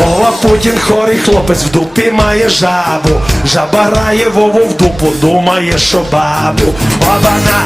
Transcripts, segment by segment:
Вова Путін хорий хлопець в дупі має жабу. Жаба грає Вову в дупу, думає, що бабу. Обана!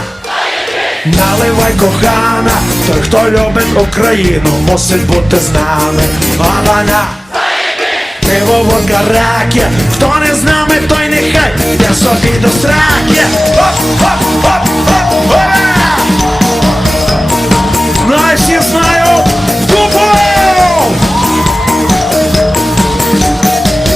Наливай кохана, той, хто любить Україну, мусить бути з нами. Обана! Пиво, водка, раки, хто не з нами, той нехай йде собі до сраки.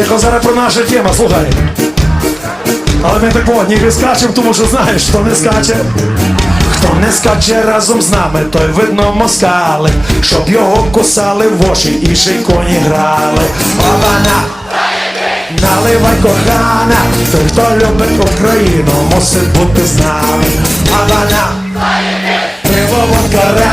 Тихо зараз про нашу тему, слухай. Але ми так от, ніби скачемо, тому що знаєш, хто не скаче. Хто не скаче разом з нами, той видно москали, щоб його кусали в очі і ще коні грали. Обана! Наливай кохана, той, хто любить Україну, мусить бути з нами. Обана!